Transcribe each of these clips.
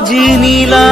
জগত জিনিলা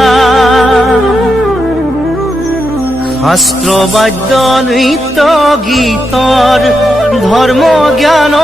শাস্ত্ৰ বাদ্য নৃত্য গীতৰ ধৰ্ম জ্ঞান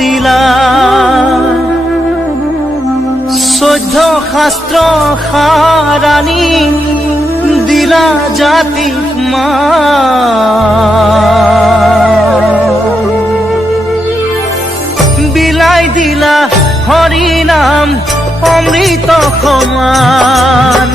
দিলা চৈধ্য শাস্ত্ৰ সাৰাণী দিলা জাতিক মা। বিলাই দিলা হৰি নাম অমৃত সমান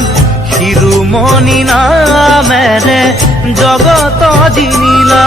শিৰোমণি নামেৰে জগত জিনিলা।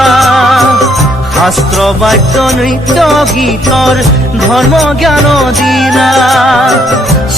শাস্ত্ৰ বাদ্য, নৃত্য গীতৰ ধৰ্ম জ্ঞান, দিলা।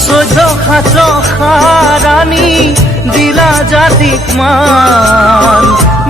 চৈধ্য শাস্ত্ৰ সাৰাণী দিলা জাতিক মান।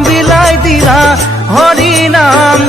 বিলাই দিলা হৰি নাম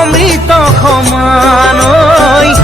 অমৃত সমান। ঐ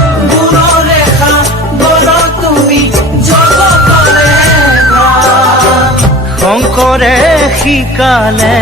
শংকৰে শিকালে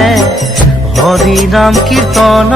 হৰি নাম কীৰ্তন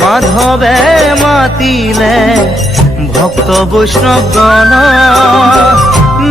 মাধৱে মাতিলে ভক্ত বৈষ্ণৱ গণ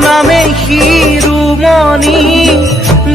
নামে শিৰোমণি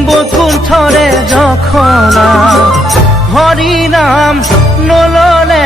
বৈকুণ্ঠৰে জখলা হৰি নাম নললে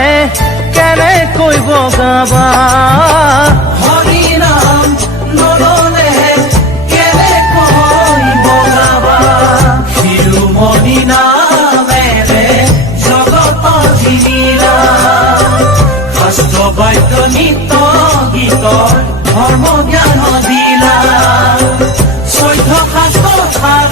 কেনেকৈ বগাবা নিত্য গীতৰ ধৰ্ম জ্ঞান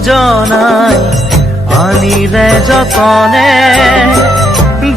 গুৰুজনাই আনিলে যতনে।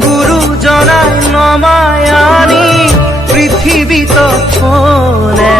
গুৰুজনাই নমাই আনি পৃথিৱীত থলে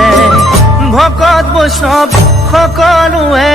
ভকত বৈষ্ণৱ সকলোৱে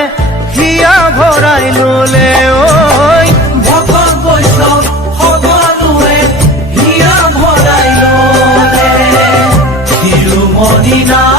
হিয়া ভৰাই ললে ঐ ভকত বৈষ্ণৱ সকলোৱে হিয়া ভৰাই ললে শিৰোমণি নামেৰে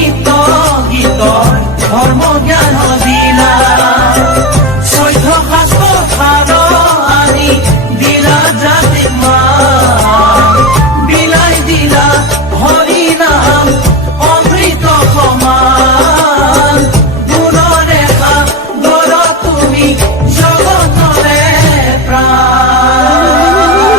নিত্য গীতৰ ধৰ্ম জ্ঞান দিলা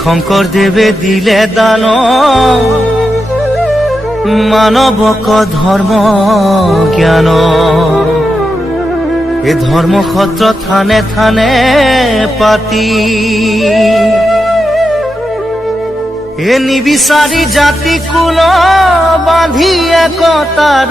এই শংকৰদেৱে দিলে দান। মানৱক ধৰ্ম জ্ঞান। এই ধৰ্ম সত্ৰ থানে থানে পাতি। এ নিবিচাৰি জাতি কুল বান্ধি একতাৰ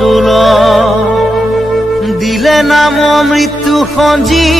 দোল। দিলে নাম মৃত্যু সঞ্জীৱনী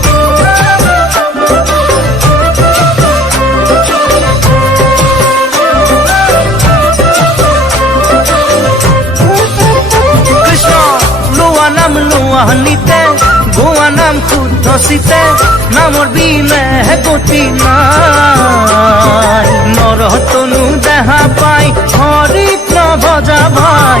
গতি নাই নরতনু দেহা পাই হরিত নভজা ভাই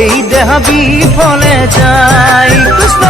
এই দেহা বিফলে যায় কৃষ্ণ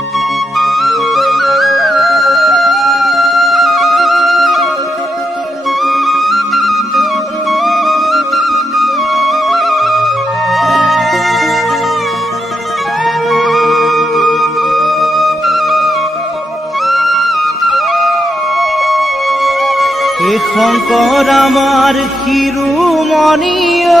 আমার কিরুমণীয়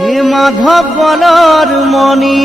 হে মাধব বলার মণি।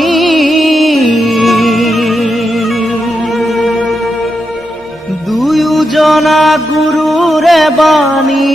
দুজনা গুরুরে বাণী।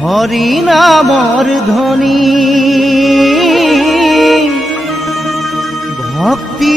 হরিনামর ধনী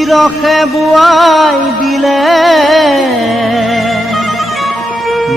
রখে বুয়াই দিলে।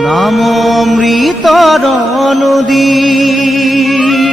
নাম অমৃত নদী।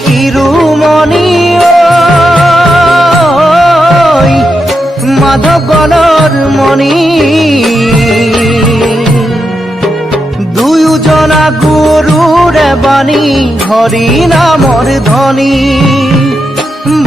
কি রুমণি মাধব গণর মণি। দুজনা গুরুর বাণী, হরি নামৰ ধনী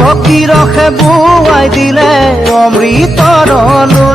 ভক্তি ৰখে বুৱাই দিলে অমৃতৰ অনু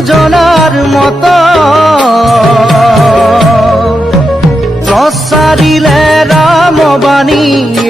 দুজনার মতো। প্রসারিলে রামবাণী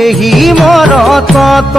এহি মরতত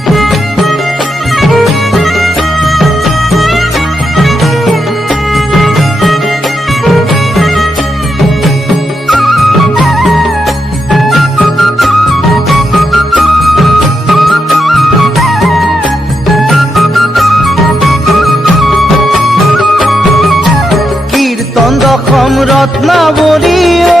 বলিও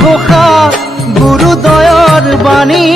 ঘোষা গুরুদয়ৰ বাণী।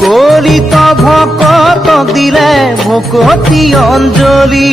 কলিত ভকত দিলে ভকতি অঞ্জলি।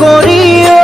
করিও।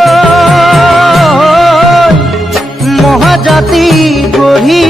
মহাজাতি গঢ়ি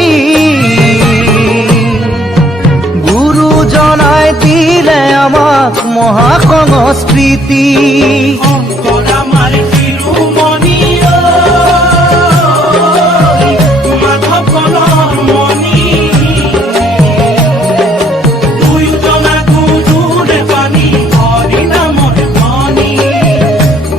গুরুজনাই দিলে আমাক মহাসংস্কৃতি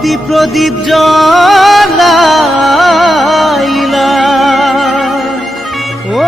ভক্তি প্রদীপ জলাইলা ও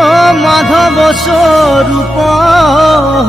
মাধব স্বরূপ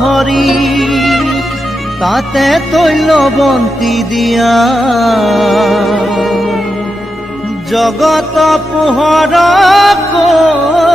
হরি তাতে তৈল বন্তি দিয়া। জগত পোহর কর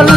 ফল।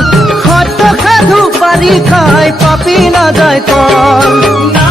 হত সাধু পাৰি খাই পাপি নাযায় তল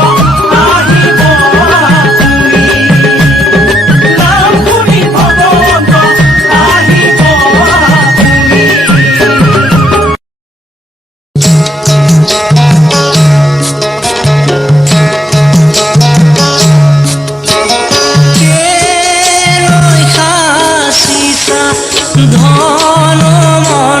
સુધાનો મન